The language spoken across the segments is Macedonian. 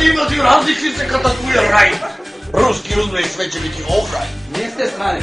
Имате, имате различни се катакуја рај. Руски узбе и свеченики охрај. Не сте страни.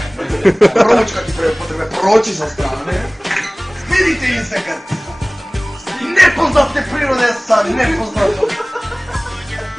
Пророчка ти препотреба, пророчи со страна. Видите инсекат. Непознат те природен са, непознат.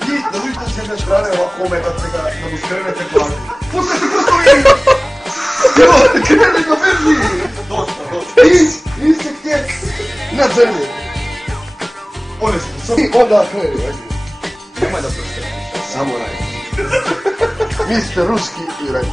И да видите се една страна овако метат сега да му скренете плаки. Пускай се прстови! Крени го верни! Доста, доста. Ис, инсект е на земле. Он е способен. Onda Nemoj da se Samo raj. Vi ste ruski i raj.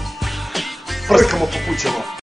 Prskamo po kućama.